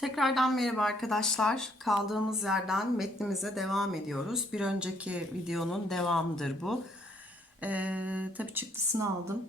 Tekrardan merhaba arkadaşlar. Kaldığımız yerden metnimize devam ediyoruz. Bir önceki videonun devamıdır bu. Ee, tabii çıktısını aldım.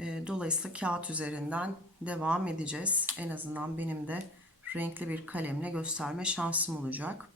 Ee, dolayısıyla kağıt üzerinden devam edeceğiz. En azından benim de renkli bir kalemle gösterme şansım olacak.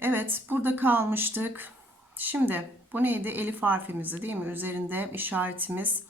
Evet burada kalmıştık. Şimdi bu neydi? Elif harfimizi değil mi? Üzerinde işaretimiz.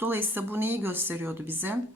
Dolayısıyla bu neyi gösteriyordu bize?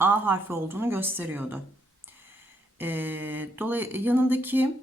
A harfi olduğunu gösteriyordu. Ee, dolay yanındaki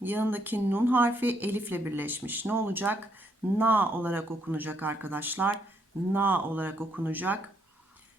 yanındaki nun harfi elifle birleşmiş. Ne olacak? Na olarak okunacak arkadaşlar. Na olarak okunacak.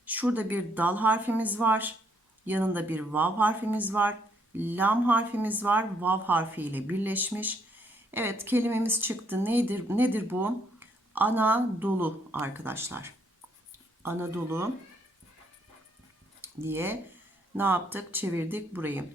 Şurada bir dal harfimiz var. Yanında bir vav harfimiz var. Lam harfimiz var. Vav harfi ile birleşmiş. Evet kelimemiz çıktı. Nedir, nedir bu? Anadolu arkadaşlar. Anadolu diye ne yaptık? Çevirdik burayı.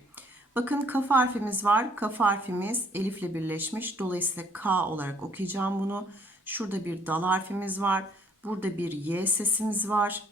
Bakın kaf harfimiz var. Kaf harfimiz elifle birleşmiş. Dolayısıyla K olarak okuyacağım bunu. Şurada bir dal harfimiz var. Burada bir Y sesimiz var.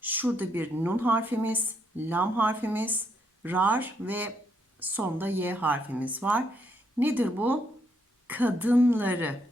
Şurada bir nun harfimiz, lam harfimiz, rar ve sonda Y harfimiz var. Nedir bu? Kadınları.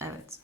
Evet.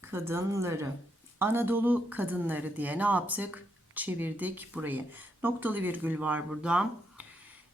Kadınları. Anadolu kadınları diye ne yaptık? Çevirdik burayı. Noktalı virgül var burada.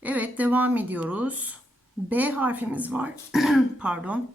Evet devam ediyoruz. B harfimiz var. Pardon.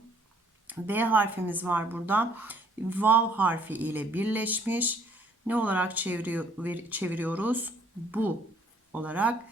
B harfimiz var burada. Vav harfi ile birleşmiş. Ne olarak çeviriyor, çeviriyoruz? Bu olarak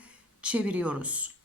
çeviriyoruz.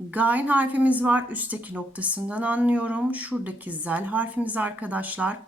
Gain harfimiz var. Üstteki noktasından anlıyorum. Şuradaki zel harfimiz arkadaşlar.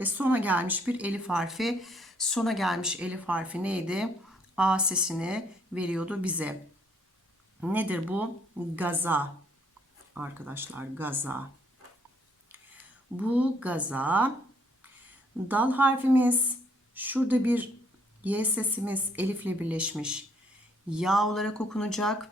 Ve sona gelmiş bir elif harfi. Sona gelmiş elif harfi neydi? A sesini veriyordu bize. Nedir bu? Gaza. Arkadaşlar gaza. Bu gaza. Dal harfimiz şurada bir Y sesimiz elifle birleşmiş. Ya olarak okunacak.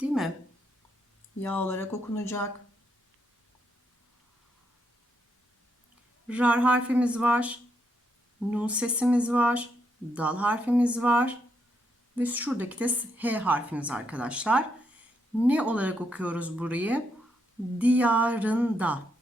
Değil mi? Ya olarak okunacak. Rar harfimiz var. Nun sesimiz var. Dal harfimiz var. Ve şuradaki de H harfimiz arkadaşlar. Ne olarak okuyoruz burayı? Diyarında.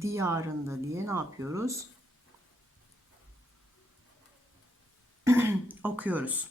Diyarında diye ne yapıyoruz? okuyoruz.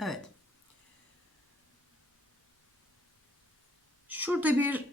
Evet. Şurada bir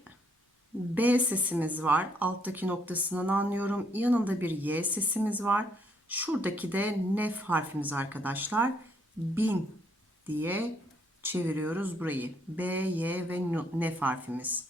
B sesimiz var. Alttaki noktasından anlıyorum. Yanında bir Y sesimiz var. Şuradaki de nef harfimiz arkadaşlar. Bin diye çeviriyoruz burayı. B, Y ve nef harfimiz.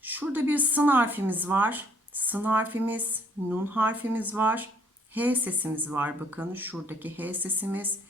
Şurada bir sın harfimiz var. Sın harfimiz, nun harfimiz var. H sesimiz var. Bakın şuradaki H sesimiz.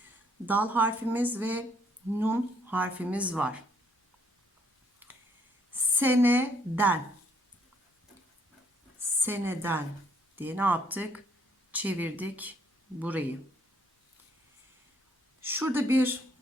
Dal harfimiz ve nun harfimiz var seneden seneden diye ne yaptık? Çevirdik burayı. Şurada bir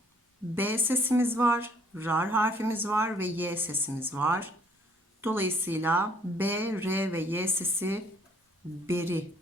B sesimiz var, rar harfimiz var ve Y sesimiz var. Dolayısıyla B, R ve Y sesi beri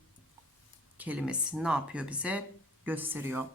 kelimesini ne yapıyor bize? Gösteriyor.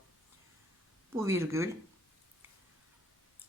Bu virgül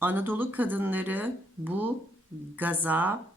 Anadolu kadınları bu Gaza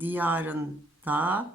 diyarında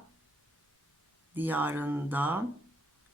diyarında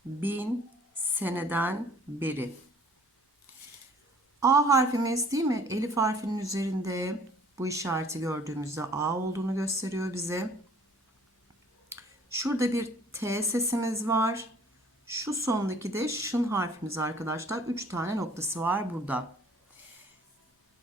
bin seneden beri. A harfimiz değil mi? Elif harfinin üzerinde bu işareti gördüğümüzde A olduğunu gösteriyor bize. Şurada bir T sesimiz var. Şu sondaki de şın harfimiz arkadaşlar. 3 tane noktası var burada.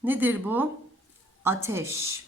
Nedir bu? Ateş.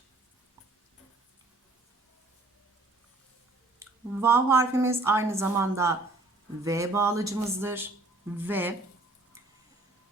Vav harfimiz aynı zamanda V bağlacımızdır. Ve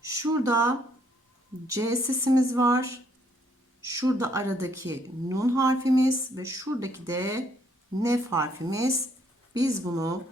şurada C sesimiz var. Şurada aradaki nun harfimiz ve şuradaki de nef harfimiz. Biz bunu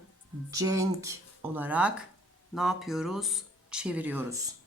cenk olarak ne yapıyoruz? Çeviriyoruz.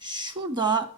Şurada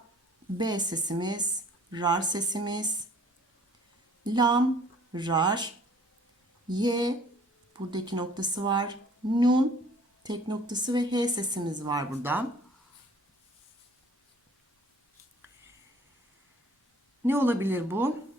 B sesimiz, rar sesimiz, lam, rar, y buradaki noktası var. nun tek noktası ve H sesimiz var burada. Ne olabilir bu?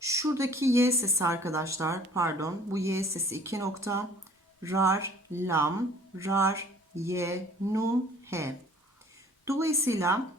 Şuradaki Y sesi arkadaşlar, pardon, bu Y sesi iki nokta, rar, lam, rar, y, nun, h. Dolayısıyla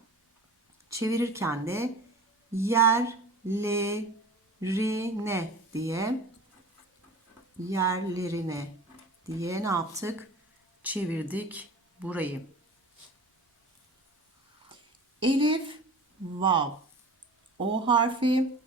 çevirirken de yer, le, ri, ne diye yerlerine diye ne yaptık? Çevirdik burayı. Elif, vav. O harfi,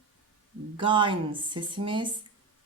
gain sesimiz,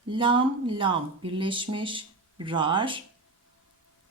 lam, lam birleşmiş, rar.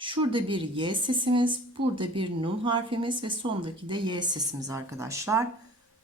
Şurada bir y sesimiz, burada bir nun harfimiz ve sondaki de y sesimiz arkadaşlar.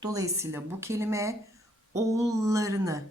Dolayısıyla bu kelime oğullarını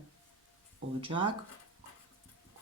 olacak.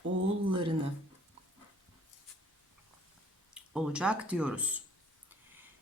Oğullarını olacak diyoruz.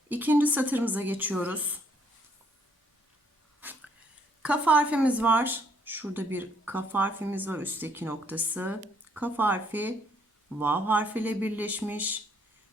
İkinci satırımıza geçiyoruz. Kaf harfimiz var. Şurada bir kaf harfimiz var üstteki noktası. Kaf harfi vav harfiyle birleşmiş.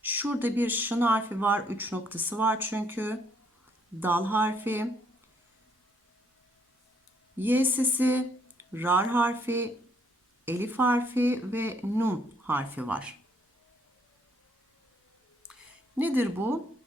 Şurada bir şın harfi var. Üç noktası var çünkü. Dal harfi. Y sesi, rar harfi, elif harfi ve nun harfi var. Nedir bu?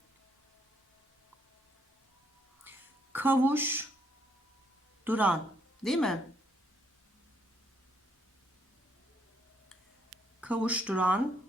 Kavuş, duran, değil mi? Kavuşturan,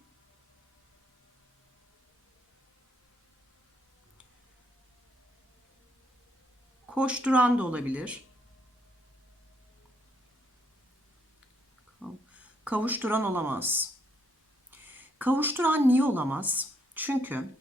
koşturan da olabilir. Kavuşturan olamaz. Kavuşturan niye olamaz? Çünkü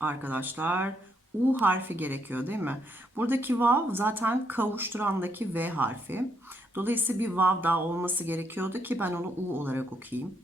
arkadaşlar U harfi gerekiyor değil mi? Buradaki vav zaten kavuşturandaki V harfi. Dolayısıyla bir vav daha olması gerekiyordu ki ben onu U olarak okuyayım.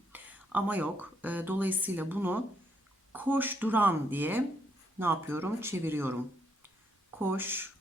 Ama yok. E, dolayısıyla bunu koşturan diye ne yapıyorum? Çeviriyorum. Koş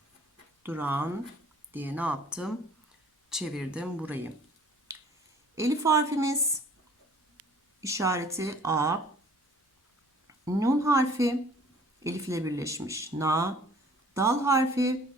duran diye ne yaptım? Çevirdim burayı. Elif harfimiz işareti A. Nun harfi elif ile birleşmiş. Na. Dal harfi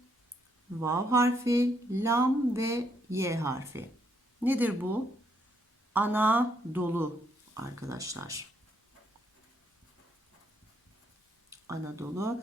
vav harfi, lam ve y harfi. Nedir bu? Ana dolu arkadaşlar. Anadolu.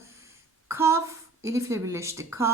Kaf elifle birleşti. K,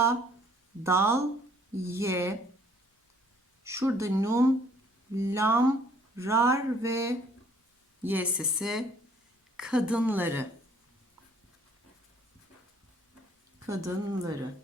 dal, y. Şurada nun, lam, rar ve y sesi. Kadınları. Kadınları.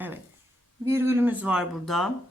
Evet. Virgülümüz var burada.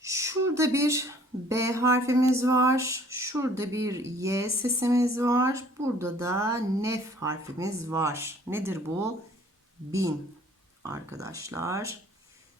Şurada bir B harfimiz var. Şurada bir Y sesimiz var. Burada da nef harfimiz var. Nedir bu? Bin arkadaşlar.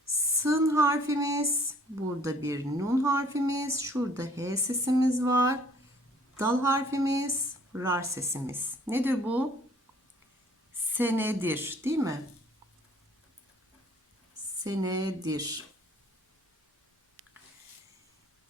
Sın harfimiz. Burada bir nun harfimiz. Şurada H sesimiz var. Dal harfimiz. Rar sesimiz. Nedir bu? Senedir değil mi? Senedir.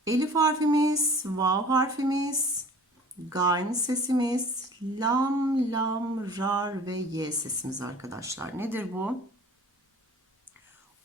Elif harfimiz, vav harfimiz, gayn sesimiz, lam, lam, rar ve y sesimiz arkadaşlar. Nedir bu?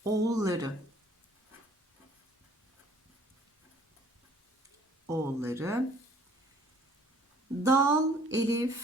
Oğulları. Oğulları. Dal, elif,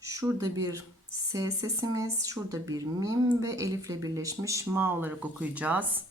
şurada bir S sesimiz, şurada bir mim ve elifle birleşmiş ma olarak okuyacağız.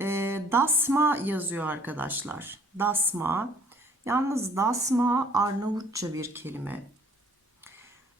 E, dasma yazıyor arkadaşlar. Dasma. Yalnız dasma Arnavutça bir kelime.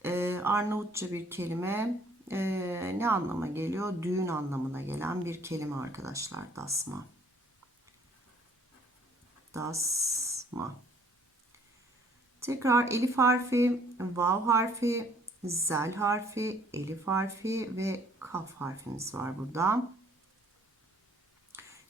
E, Arnavutça bir kelime e, ne anlama geliyor? Düğün anlamına gelen bir kelime arkadaşlar. Dasma. Dasma. Tekrar elif harfi, vav harfi, zel harfi, elif harfi ve kaf harfimiz var burada.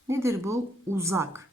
Nedir bu? Uzak.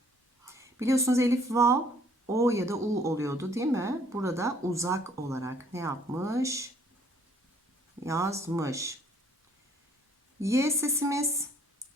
Biliyorsunuz elif vav o ya da u oluyordu değil mi? Burada uzak olarak ne yapmış? Yazmış. Y sesimiz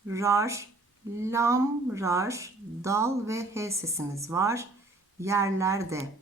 rar, lam, rar, dal ve H sesimiz var. Yerlerde.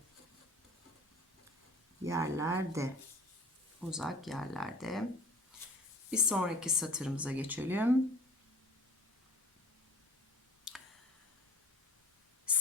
Yerlerde. Uzak yerlerde. Bir sonraki satırımıza geçelim.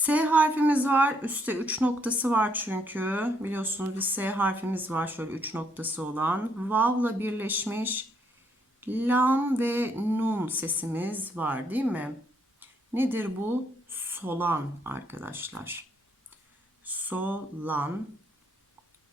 S harfimiz var. Üstte 3 noktası var çünkü. Biliyorsunuz bir S harfimiz var şöyle 3 noktası olan. Vav'la birleşmiş lam ve nun sesimiz var değil mi? Nedir bu? Solan arkadaşlar. Solan.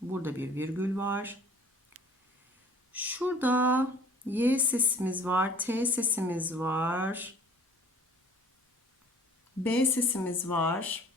Burada bir virgül var. Şurada Y sesimiz var, T sesimiz var. B sesimiz var.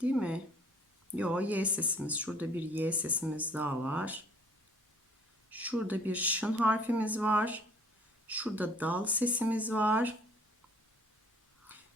Değil mi? Yo, Y sesimiz. Şurada bir Y sesimiz daha var. Şurada bir şın harfimiz var. Şurada dal sesimiz var.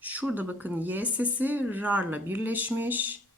Şurada bakın Y sesi rarla birleşmiş.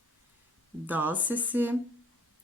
Dal sesi,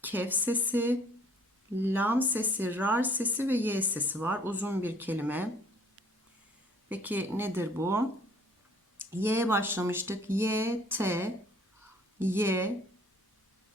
kef sesi, lam sesi, rar sesi ve Y sesi var. Uzun bir kelime. Peki nedir bu? Y başlamıştık. Y, T, Y,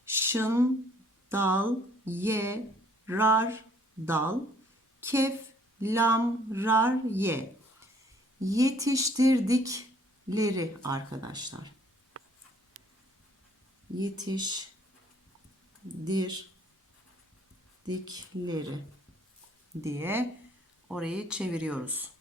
şın, dal, ye, rar, dal, kef, lam, rar, ye. Yetiştirdikleri arkadaşlar. Yetiştirdikleri diye orayı çeviriyoruz.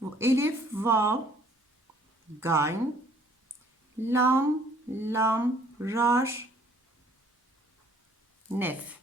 Bu elif, vav, gayn, lam, lam, rar, nef.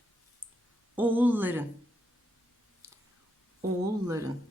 Oğulların. Oğulların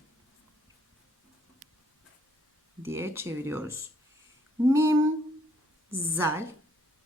diye çeviriyoruz. Mim, zel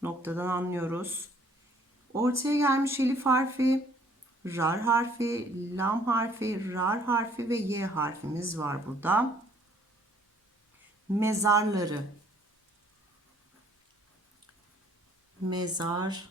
noktadan anlıyoruz. Ortaya gelmiş elif harfi, rar harfi, lam harfi, rar harfi ve y harfimiz var burada. Mezarları mezarları.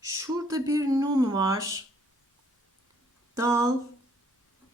Şurada bir nun var. Dal,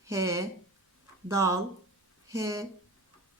he, dal, he,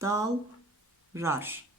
dal, rar.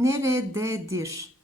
Nerededir?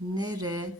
Nerededir?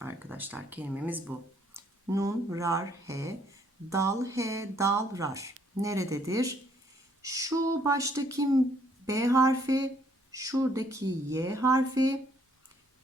Arkadaşlar kelimemiz bu. Nun, rar, he. Dal, he, dal, rar. Nerededir? Şu baştaki B harfi, şuradaki Y harfi,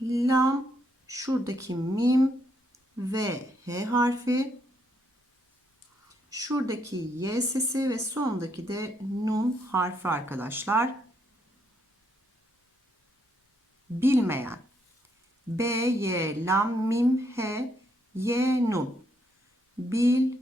lam, şuradaki mim ve H harfi, şuradaki Y sesi ve sondaki de nun harfi arkadaşlar. Bilmeyen. B, Y, lam, mim, H, Y, nun. Bil,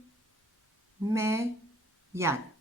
bilmeyen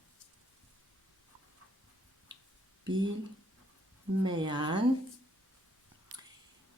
bilmeyen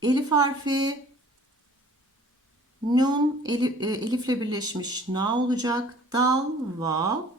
elif harfi nun elif, e, elifle birleşmiş na olacak dal vav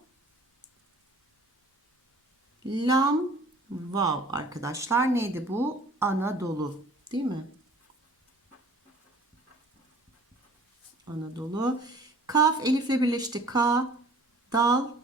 lam vav arkadaşlar neydi bu? Anadolu değil mi? Anadolu. Kaf elifle birleşti. K dal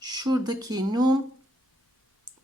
şuradaki nun.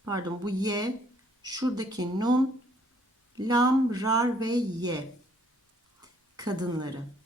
Pardon bu y şuradaki nun. Lam rar ve y kadınları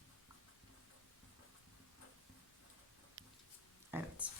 evet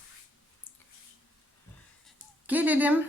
gelelim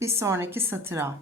bir sonraki satıra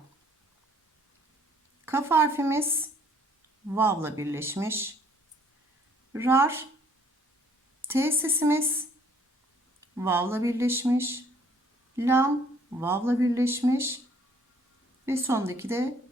kaf harfimiz vav'la birleşmiş rar T sesimiz vav'la birleşmiş. Lam vav'la birleşmiş. Ve sondaki de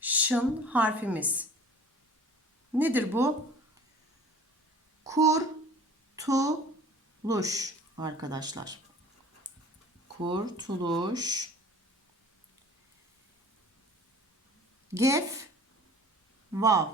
şın harfimiz. Nedir bu? Kurtuluş arkadaşlar. Kurtuluş. Gef vav.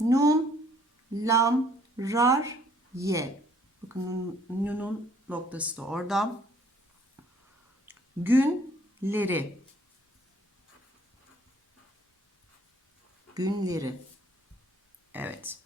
Nun lam rar ye. Bakın nunun Noktası da orada. Günleri. Günleri. Evet.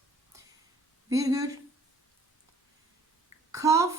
Virgül. Kaf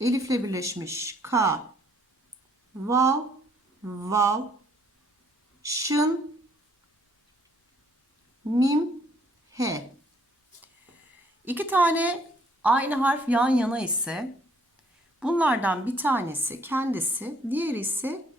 elifle birleşmiş. K. Vav. Vav. Şın. Mim. He. İki tane aynı harf yan yana ise bunlardan bir tanesi kendisi, diğeri ise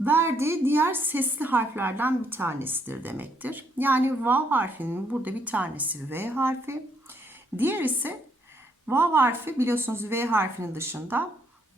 verdiği diğer sesli harflerden bir tanesidir demektir. Yani vav harfinin burada bir tanesi V harfi, diğer ise vav harfi biliyorsunuz V harfinin dışında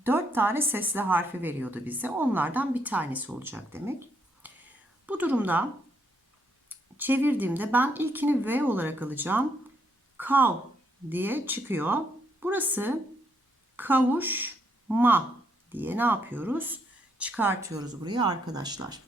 dört tane sesli harfi veriyordu bize. Onlardan bir tanesi olacak demek. Bu durumda çevirdiğimde ben ilkini V olarak alacağım. Kav diye çıkıyor. Burası kavuşma diye ne yapıyoruz? Çıkartıyoruz burayı arkadaşlar.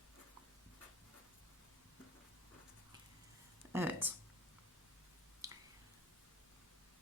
Evet.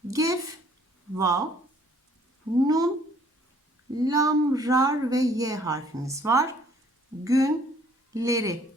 Gef, vav, nun, lam, rar ve y harfimiz var. Günleri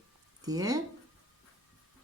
diye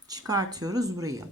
çıkartıyoruz burayı.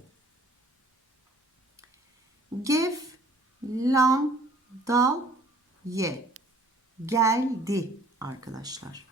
Gef, lam, dal, ye. Geldi arkadaşlar.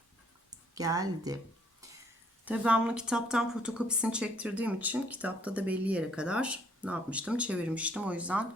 Geldi. Tabii ben bunu kitaptan fotokopisini çektirdiğim için kitapta da belli yere kadar ne yapmıştım? Çevirmiştim. O yüzden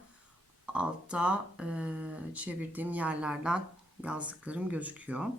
altta e, çevirdiğim yerlerden yazdıklarım gözüküyor.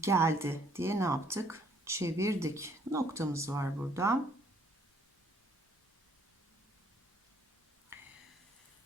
Geldi diye ne yaptık? Çevirdik. Noktamız var burada.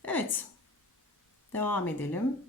Evet. Devam edelim.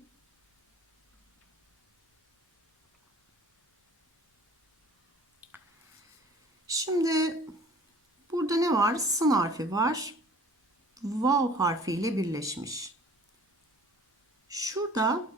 Şimdi burada ne var? Sın harfi var. Vav harfi ile birleşmiş. Şurada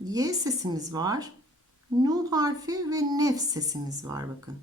Y sesimiz var. Nun harfi ve nef sesimiz var bakın.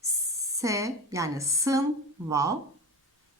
S yani sın, vav.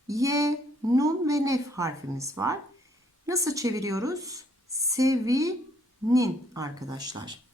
Y, nun ve nef harfimiz var. Nasıl çeviriyoruz? Sevinin arkadaşlar.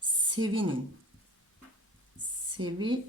Sevinin. Sevinin.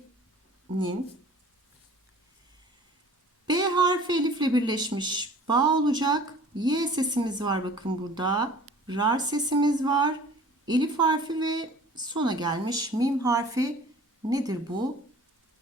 B harfi elifle birleşmiş. Ba olacak. Y sesimiz var bakın burada. Rar sesimiz var. Elif harfi ve sona gelmiş mim harfi nedir bu?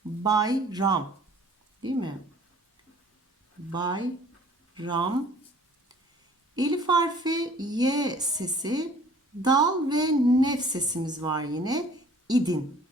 Bayram. Değil mi? Bayram. Elif harfi Y sesi. Dal ve nef sesimiz var yine. İdin.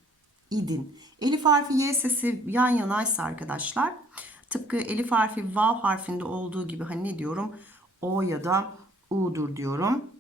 İdin. Elif harfi Y sesi yan yanaysa arkadaşlar. Tıpkı elif harfi vav harfinde olduğu gibi hani ne diyorum? O ya da U'dur diyorum.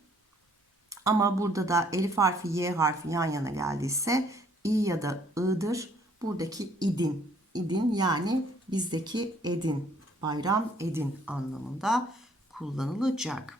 Ama burada da elif harfi Y harfi yan yana geldiyse İ ya da I'dır. Buradaki idin. İdin yani bizdeki edin. Bayram edin anlamında kullanılacak.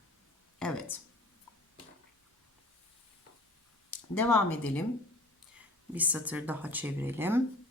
Evet. Devam edelim. Bir satır daha çevirelim.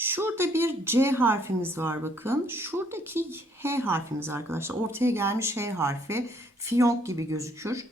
Şurada bir C harfimiz var bakın. Şuradaki H harfimiz arkadaşlar. Ortaya gelmiş H harfi. Fiyonk gibi gözükür.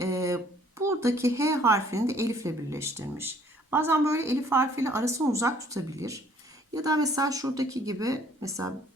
Ee, buradaki H harfini de elifle birleştirmiş. Bazen böyle elif harfiyle arasını uzak tutabilir. Ya da mesela şuradaki gibi mesela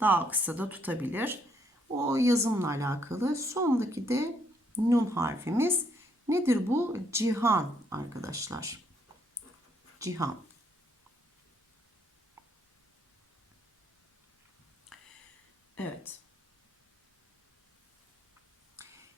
daha kısa da tutabilir. O yazımla alakalı. Sondaki de nun harfimiz. Nedir bu? Cihan arkadaşlar. Cihan. Evet.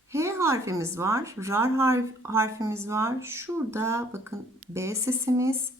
H harfimiz var. Rar harf, harfimiz var. Şurada bakın B sesimiz.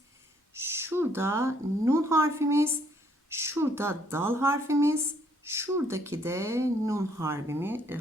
Şurada nun harfimiz. Şurada dal harfimiz. Şuradaki de nun harfimi, e,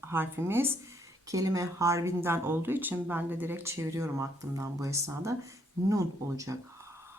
harfimiz. Kelime harbinden olduğu için ben de direkt çeviriyorum aklımdan bu esnada. Nun olacak.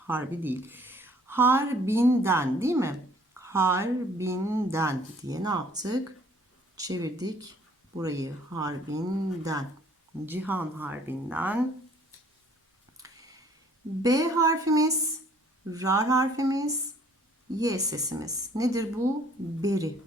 Harbi değil. Harbinden değil mi? Harbinden diye ne yaptık? Çevirdik burayı harbinden. Cihan harbinden. B harfimiz, rar harfimiz, Y sesimiz. Nedir bu? Beri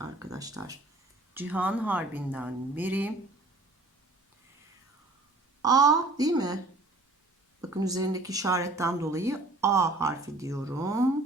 arkadaşlar. Cihan Harbi'nden beri. A değil mi? Bakın üzerindeki işaretten dolayı A harfi diyorum.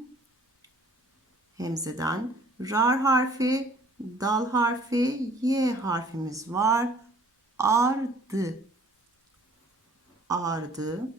Hemzeden. Rar harfi, dal harfi, Y harfimiz var. Ardı. Ardı.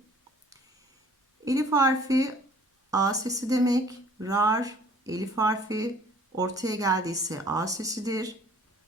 Elif harfi A sesi demek. Rar, elif harfi ortaya geldiyse A sesidir.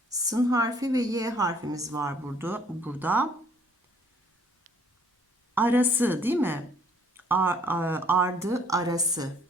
Sın harfi ve Y harfimiz var burada. Burada. Arası değil mi? Ar, ar- ardı arası.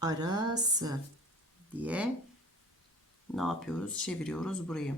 Arası diye ne yapıyoruz? Çeviriyoruz burayı.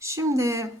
Şimdi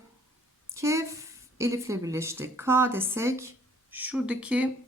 kef elifle birleşti. K desek şuradaki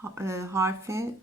ha- eee, harfi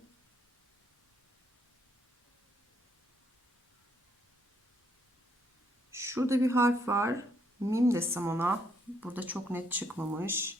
Şurada bir harf var. Mim desem ona. Burada çok net çıkmamış.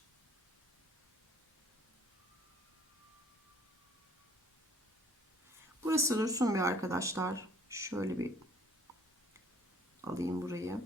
Burası dursun bir arkadaşlar. Şöyle bir alayım burayı.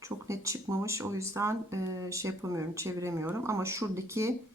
Çok net çıkmamış. O yüzden e, şey yapamıyorum, çeviremiyorum. Ama şuradaki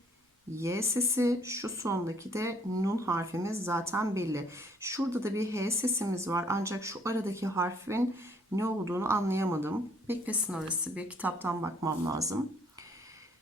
Y sesi, şu sondaki de nun harfimiz zaten belli. Şurada da bir H sesimiz var. Ancak şu aradaki harfin ne olduğunu anlayamadım. Beklesin orası. Bir kitaptan bakmam lazım.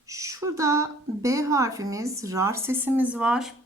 Şurada B harfimiz, rar sesimiz var.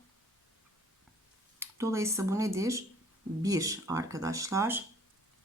Dolayısıyla bu nedir? 1 arkadaşlar.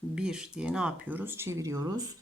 1 diye ne yapıyoruz? Çeviriyoruz.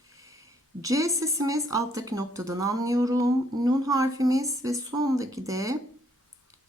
C sesimiz alttaki noktadan anlıyorum. Nun harfimiz ve sondaki de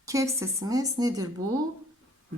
kef sesimiz nedir bu?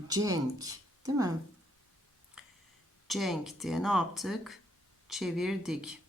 Cenk. Değil mi? Cenk diye ne yaptık? Çevirdik.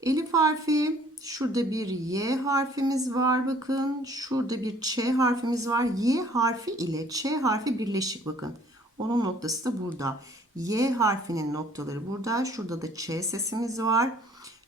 Elif harfi. Şurada bir Y harfimiz var bakın. Şurada bir Ç harfimiz var. Y harfi ile Ç harfi birleşik bakın. Onun noktası da burada. Y harfinin noktaları burada. Şurada da Ç sesimiz var.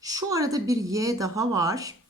Şu arada bir Y daha var.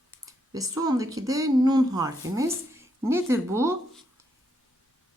Ve sondaki de Nun harfimiz. Nedir bu?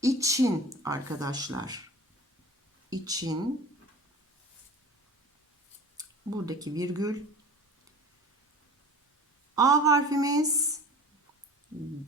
İçin arkadaşlar. İçin. Buradaki virgül. A harfimiz.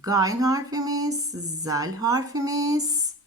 Gayn harfimiz. Zel harfimiz.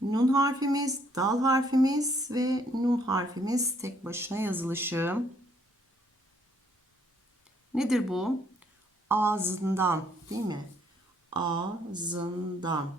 Nun harfimiz, dal harfimiz ve nun harfimiz tek başına yazılışı. Nedir bu? Ağzından değil mi? Ağzından.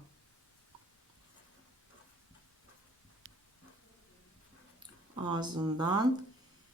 Ağzından.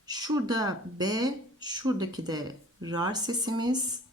Şurada B, şuradaki de rar sesimiz.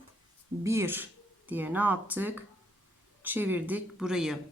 Bir diye ne yaptık? Çevirdik burayı.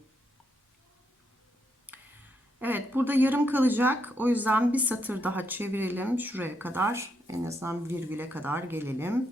Evet burada yarım kalacak. O yüzden bir satır daha çevirelim. Şuraya kadar en azından virgüle kadar gelelim.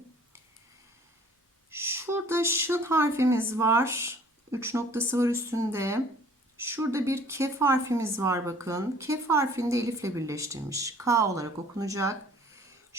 Şurada şın harfimiz var. 3 noktası var üstünde. Şurada bir kef harfimiz var bakın. Kef harfini de elifle birleştirmiş. K olarak okunacak.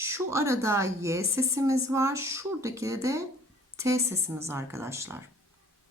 Şu arada Y sesimiz var. Şuradaki de T sesimiz arkadaşlar.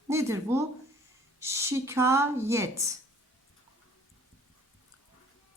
Nedir bu? Şikayet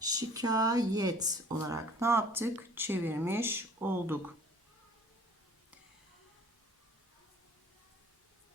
şikayet olarak ne yaptık? Çevirmiş olduk.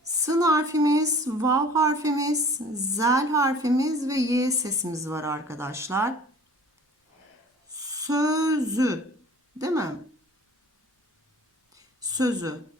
Sın harfimiz, vav harfimiz, zel harfimiz ve y sesimiz var arkadaşlar. Sözü, değil mi? Sözü.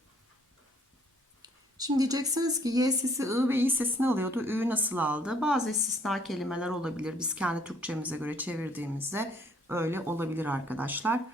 Şimdi diyeceksiniz ki Y sesi I ve İ sesini alıyordu. Ü nasıl aldı? Bazı istisna kelimeler olabilir. Biz kendi Türkçemize göre çevirdiğimizde öyle olabilir arkadaşlar.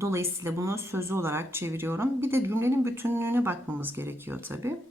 Dolayısıyla bunu sözü olarak çeviriyorum. Bir de cümlenin bütünlüğüne bakmamız gerekiyor tabi.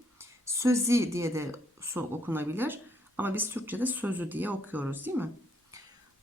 Sözi diye de okunabilir. Ama biz Türkçe'de sözü diye okuyoruz değil mi?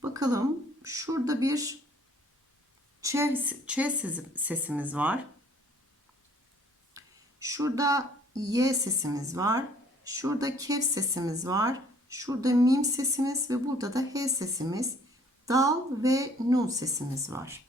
Bakalım şurada bir Ç, Ç sesimiz var. Şurada Y sesimiz var. Şurada kef sesimiz var. Şurada mim sesimiz ve burada da H sesimiz. Dal ve nun sesimiz var.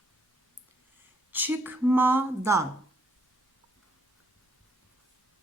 Çıkmadan.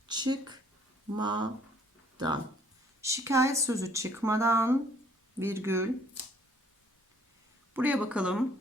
çıkmadan. Şikayet sözü çıkmadan virgül. Buraya bakalım.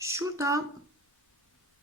Şurada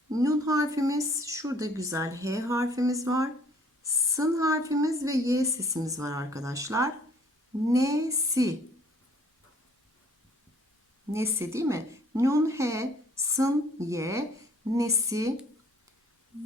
nun harfimiz, şurada güzel H harfimiz var. Sın harfimiz ve Y sesimiz var arkadaşlar. Nesi. Nesi değil mi? Nun H, sın Y, nesi.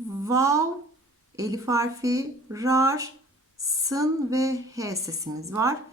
Vav, elif harfi, rar, sın ve H sesimiz var.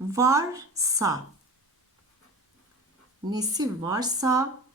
Varsa. Nesi varsa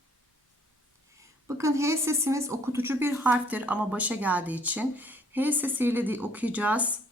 Bakın H sesimiz okutucu bir harftir ama başa geldiği için H sesiyle de okuyacağız.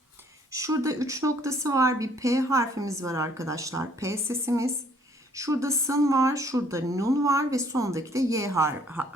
Şurada 3 noktası var. Bir P harfimiz var arkadaşlar. P sesimiz. Şurada sın var. Şurada nun var ve sondaki de Y e,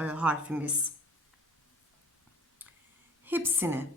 harfimiz. Hepsini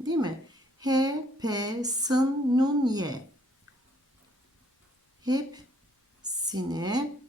değil mi? H, P, sın, nun, Y. Hepsini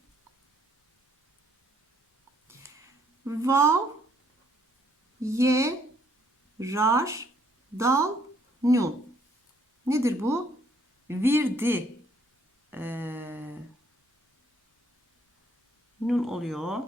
Vav, ye, rar, dal, nun. Nedir bu? Virdi. Ee, nun oluyor.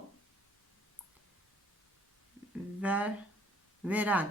Ver, veren.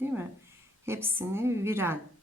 Değil mi? Hepsini viren.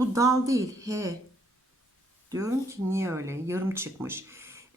Bu dal değil. H. Diyorum ki niye öyle? Yarım çıkmış.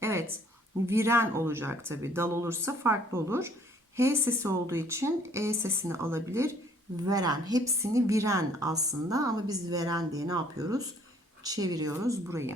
Evet. Viren olacak tabi. Dal olursa farklı olur. H sesi olduğu için E sesini alabilir. Veren. Hepsini viren aslında ama biz veren diye ne yapıyoruz? Çeviriyoruz burayı.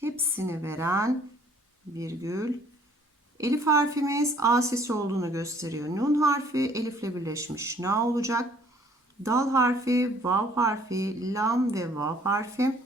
Hepsini veren virgül. Elif harfimiz A sesi olduğunu gösteriyor. Nun harfi elifle birleşmiş. Na olacak. Dal harfi, vav harfi, lam ve vav harfi.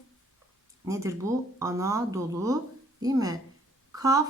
Nedir bu? Anadolu değil mi? Kaf,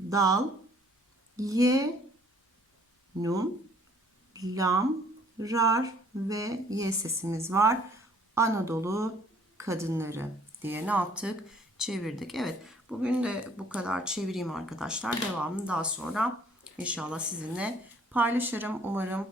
dal, ye, nun, lam, rar ve ye sesimiz var. Anadolu kadınları diye ne yaptık? Çevirdik. Evet bugün de bu kadar çevireyim arkadaşlar. Devamını daha sonra inşallah sizinle paylaşırım. Umarım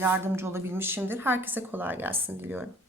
yardımcı olabilmişimdir. Herkese kolay gelsin diliyorum.